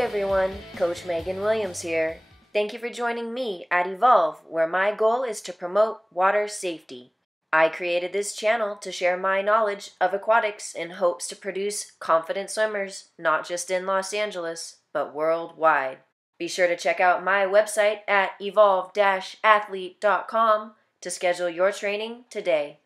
Everyone, Coach Megan Williams here. Thank you for joining me at Evolve, where my goal is to promote water safety. I created this channel to share my knowledge of aquatics in hopes to produce confident swimmers, not just in Los Angeles, but worldwide. Be sure to check out my website at evolve-athlete.com to schedule your training today.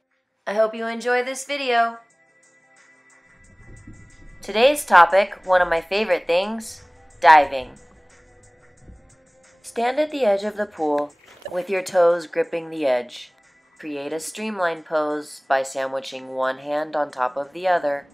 I hope you enjoy this video. Today's topic, one of my favorite things, diving. Stand at the edge of the pool with your toes gripping the edge. Create a streamline pose by sandwiching one hand on top of the other.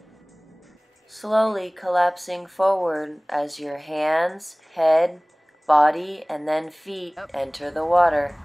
Slowly collapsing forward as your hands, head, body, and then feet enter the water.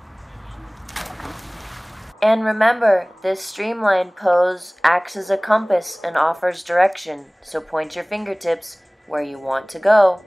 And remember, this streamlined pose acts as a compass and offers direction, so point your fingertips where you want to go.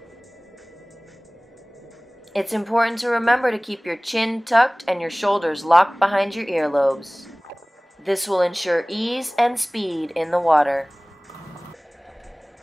It's important to remember to keep your chin tucked and your shoulders locked behind your earlobes. This will ensure ease and speed in the water.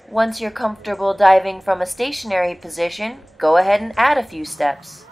Once you're comfortable diving from a stationary position, go ahead and add a few steps.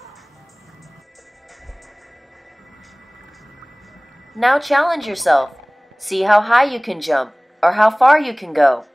Now challenge yourself. See how high you can jump or how far you can go.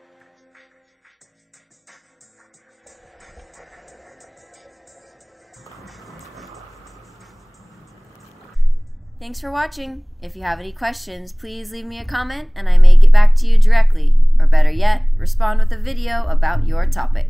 Thanks for watching. If you have any questions, please leave me a comment and I may get back to you directly, or better yet, respond with a video about your topic.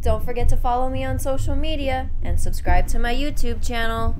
Don't forget to follow me on social media and subscribe to my YouTube channel.